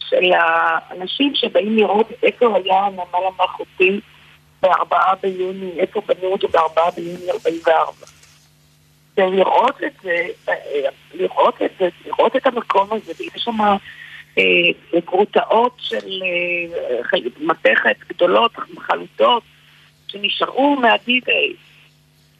של האנשים שבאים לראות איפה היה הנמל המלאכותי בארבעה ביוני, איפה בנו אותו בארבעה ביוני 44. ולראות את זה, לראות את זה, לראות את המקום הזה, ויש שם אה, גרוטאות של אה, מתכת גדולות, חלוטות, שנשארו מהדידי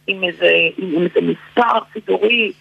עם איזה, עם איזה מספר סידורי,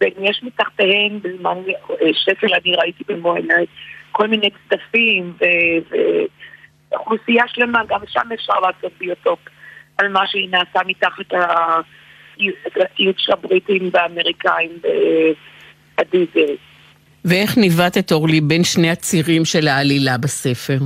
ויש מתחתיהם בזמן שפל אני ראיתי במו עיניי כל מיני צדפים ואוכלוסייה שלמה, גם שם אפשר לעשות ביוטופ על מה שהיא נעשה מתחת הציוד של הבריטים והאמריקאים בדיזל. ואיך ניווטת, אורלי, בין שני הצירים של העלילה בספר?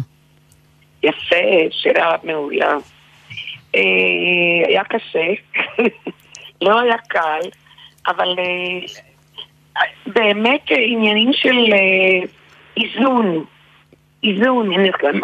יפה, שאלה מעולה. אה, היה קשה, לא היה קל, אבל אה, באמת עניינים של אה, איזון, איזון,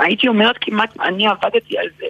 הייתי אומרת כמעט, אני עבדתי על זה.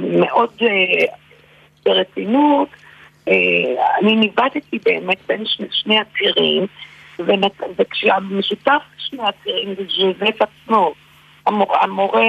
מאוד ברצינות, אה, אני ניבטתי באמת בין שני, הצירים, וכשהמשותף שני הצירים זה ז'וזף עצמו, המור, המורה,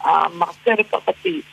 המרצה לצרפתית,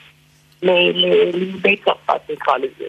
ללימודי צרפת נקרא לזה,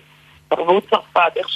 תרבות צרפת, איך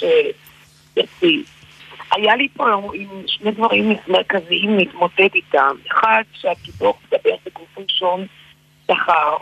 שתרצי. היה לי פה עם שני דברים מרכזיים להתמודד איתם. אחד, שהגיבור מדבר בגוף ראשון זכר,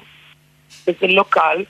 וזה לא קל.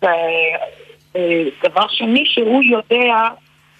ודבר שני, שהוא יודע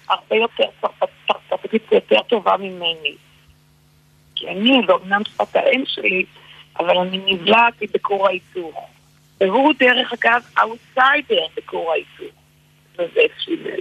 הרבה יותר צרפתית יותר טובה ממני. כי אני, ואומנם שפת האם שלי, אבל אני נבלעתי בכור ההיתוך. והוא, דרך אגב, אאוטסיידר בכור ההיתוך. וזה שימל.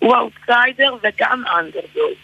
הוא אאוטסיידר וגם אנדרדוג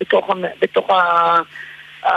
בתוך, בתוך ה, ה,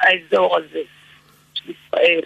האזור הזה של ישראל.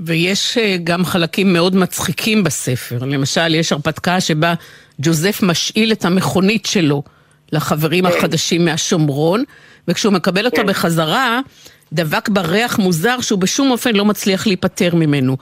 ויש אה, גם חלקים מאוד מצחיקים בספר. למשל, יש הרפתקה שבה ג'וזף משאיל את המכונית שלו לחברים כן. החדשים מהשומרון, וכשהוא מקבל אותה כן. בחזרה, דבק בה ריח מוזר שהוא בשום אופן לא מצליח להיפטר ממנו.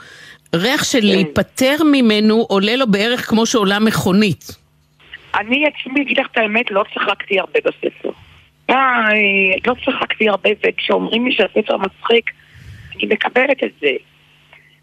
ריח של כן. להיפטר ממנו עולה לו בערך כמו שעולה מכונית. אני עצמי, אגיד לך את האמת, לא צחקתי הרבה בספר. אה, לא צחקתי הרבה, וכשאומרים לי שהספר מצחיק, אני מקבלת את זה.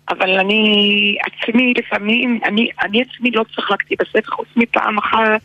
אבל אני עצמי לפעמים, אני, אני עצמי לא צחקתי בספר חוץ מפעם אחת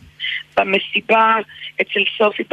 במסיבה אצל סופי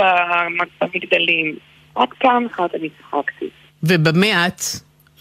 במגדלים. רק פעם אחת אני צחקתי. ובמעט,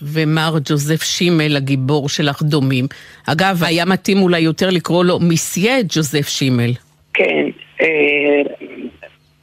ומר ג'וזף שימל, הגיבור שלך, דומים. אגב, היה מתאים אולי יותר לקרוא לו מיסיה ג'וזף שימל. כן, אה,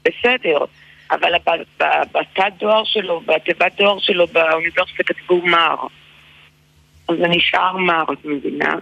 בסדר, אבל בתת דואר שלו, בתיבת דואר שלו באוניברסיטה כתבו מר. אז זה נשאר מר, את מבינה?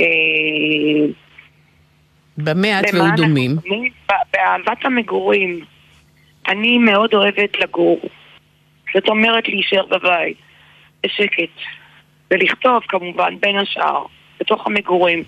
אה, במעט והוא דומים. באהבת המגורים, אני מאוד אוהבת לגור. זאת אומרת להישאר בבית, בשקט, ולכתוב כמובן, בין השאר, בתוך המגורים.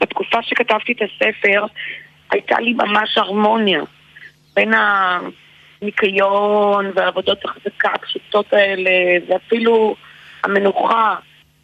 בתקופה שכתבתי את הספר, הייתה לי ממש הרמוניה בין הניקיון והעבודות החזקה הפשוטות האלה, ואפילו המנוחה,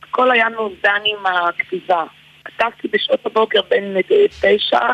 הכל היה מאוזן עם הכתיבה. כתבתי בשעות הבוקר בין תשע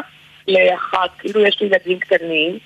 לאחת, כאילו יש לי ילדים קטנים,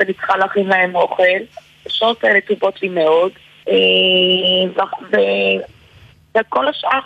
ואני צריכה להכין להם אוכל. השעות האלה טובות לי מאוד, אה, וכל השאר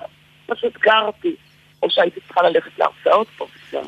פשוט גרתי, או שהייתי צריכה ללכת להרצאות פה ושם.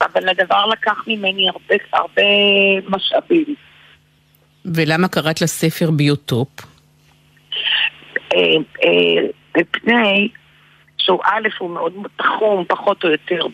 אבל הדבר לקח ממני הרבה, הרבה משאבים. ולמה קראת לספר ביוטופ? אה, אה, מפני שהוא א', הוא מאוד תחום, פחות או יותר,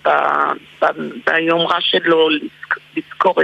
ביומרה שלו לזכור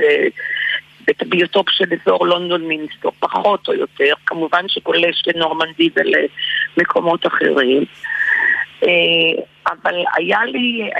את הביוטופ של אזור לונדון מינסטור, פחות או יותר, כמובן שגולש לנורמנדי ולמקומות אחרים. אה, אבל היה לי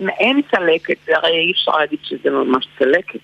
מעין צלקת, הרי אי אפשר להגיד שזה ממש צלקת,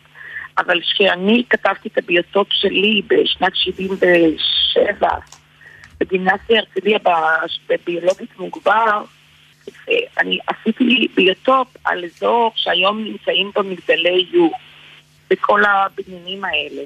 אבל כשאני כתבתי את הביוטופ שלי בשנת 77' בגימנסיה הרצליה בביולוגית מוגבר, אני עשיתי ביוטופ על אזור שהיום נמצאים בו מגדלי יו, בכל הבניינים האלה.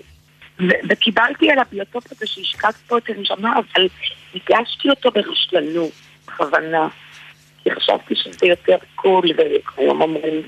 וקיבלתי על הביוטופ הזה שהשקעתי פה את הנשמה, אבל הגשתי אותו ברשלנות, בכוונה. כי חשבתי שזה יותר cool, והיום אומרים,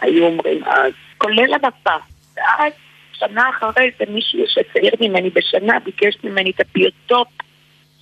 היו אומרים אז, כולל המפה. ואז, שנה אחרי זה, מישהו שצעיר ממני בשנה ביקש ממני את הביוטופ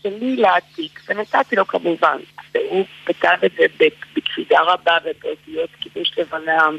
שלי להעתיק, ונתתי לו כמובן. והוא כתב את זה בקפידה רבה ובאותיות קידוש לבנם,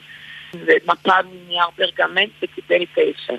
ומפה מנייר ברגמנט וקיבל תשע.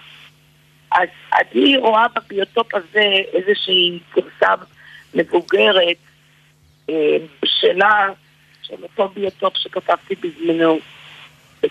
אז אני רואה בביוטופ הזה איזושהי גרסה מבוגרת, אה, בשלה של אותו ביוטופ שכתבתי בזמנו,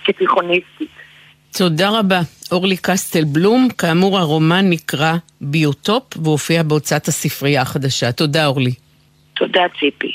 כתיכוניסטית. תודה רבה. אורלי קסטל בלום, כאמור הרומן נקרא ביוטופ והופיע בהוצאת הספרייה החדשה. תודה אורלי. תודה ציפי.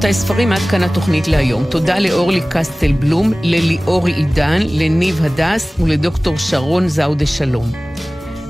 רבותיי, ספרים, עד כאן התוכנית להיום. תודה לאורלי קסטל בלום, לליאורי עידן, לניב הדס ולדוקטור שרון זאודה שלום.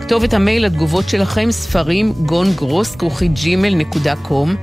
כתובת המייל לתגובות שלכם, ספרים גון גרוס, כרוכית ג'ימל נקודה קום.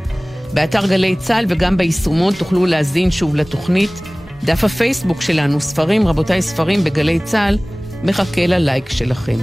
באתר גלי צה"ל וגם ביישומון תוכלו להזין שוב לתוכנית. דף הפייסבוק שלנו, ספרים, רבותיי ספרים בגלי צה"ל, מחכה ללייק שלכם.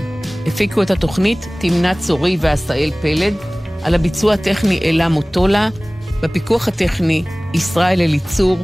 הפיקו את התוכנית תמנת צורי ועשאל פלד, על הביצוע הטכני אלה מוטולה, בפיקוח הטכני ישראל אליצור,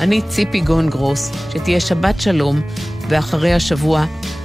אני ציפי גון גרוס, שתהיה שבת שלום, ואחרי השבוע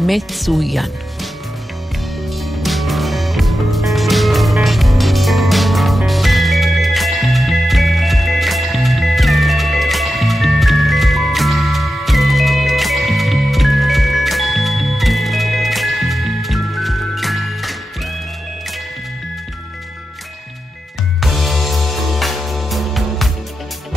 מצוין.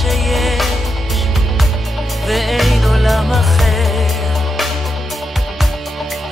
שיש, ואין עולם אחר.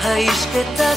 האיש כתב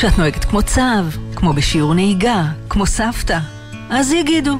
שאת נוהגת כמו צב, כמו בשיעור נהיגה, כמו סבתא. אז יגידו.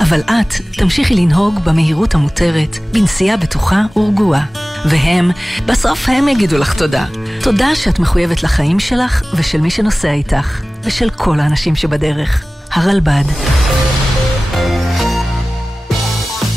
אבל את תמשיכי לנהוג במהירות המותרת, בנסיעה בטוחה ורגועה. והם, בסוף הם יגידו לך תודה. תודה שאת מחויבת לחיים שלך ושל מי שנוסע איתך, ושל כל האנשים שבדרך. הרלב"ד.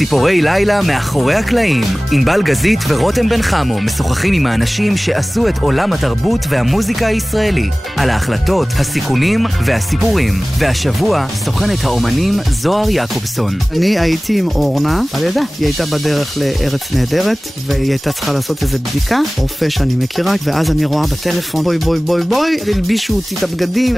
ציפורי לילה מאחורי הקלעים. ענבל גזית ורותם בן חמו משוחחים עם האנשים שעשו את עולם התרבות והמוזיקה הישראלי. על ההחלטות, הסיכונים והסיפורים. והשבוע סוכנת האומנים זוהר יעקובסון. אני הייתי עם אורנה, על ידה. היא הייתה בדרך לארץ נהדרת, והיא הייתה צריכה לעשות איזו בדיקה, רופא שאני מכירה, ואז אני רואה בטלפון, בואי בואי בואי בואי, הלבישו אותי את הבגדים,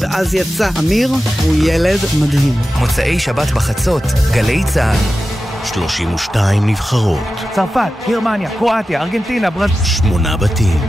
ואז יצא אמיר, הוא ילד מדהים. מוצאי שבת בחצות, גלי צה"ל. 32 נבחרות. צרפת, גרמניה, קרואטיה, ארגנטינה, ברז... שמונה בתים.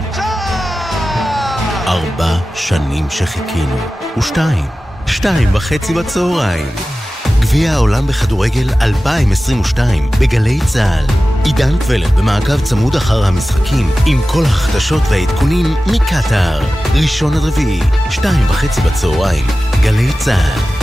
ארבע שנים שחיכינו. ושתיים. שתיים וחצי בצהריים. גביע העולם בכדורגל 2022 בגלי צה"ל. עידן קבלר במעקב צמוד אחר המשחקים עם כל החדשות והעדכונים מקטאר. ראשון עד רביעי, שתיים וחצי בצהריים, גלי צה"ל.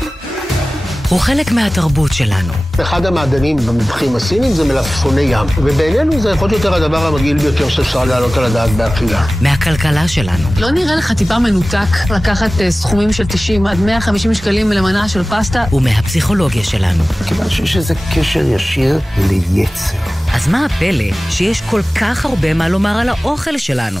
הוא חלק מהתרבות שלנו. אחד המעדנים במבחים הסינים זה מלפפוני ים, ובינינו זה יכול להיות הדבר המגעיל ביותר שאפשר להעלות על הדעת באכילה. מהכלכלה שלנו. לא נראה לך טיפה מנותק לקחת uh, סכומים של 90 עד 150 שקלים למנה של פסטה? ומהפסיכולוגיה שלנו. כיוון שיש איזה קשר ישיר ליצר. אז מה הפלא שיש כל כך הרבה מה לומר על האוכל שלנו?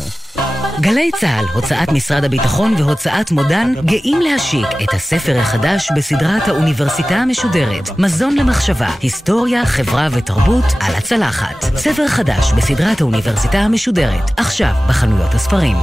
גלי צה"ל, הוצאת משרד הביטחון והוצאת מודן גאים להשיק את הספר החדש בסדרת האוניברסיטה המשודרת, מזון למחשבה, היסטוריה, חברה ותרבות על הצלחת. ספר חדש בסדרת האוניברסיטה המשודרת, עכשיו בחנויות הספרים.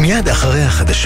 מיד אחרי החדשות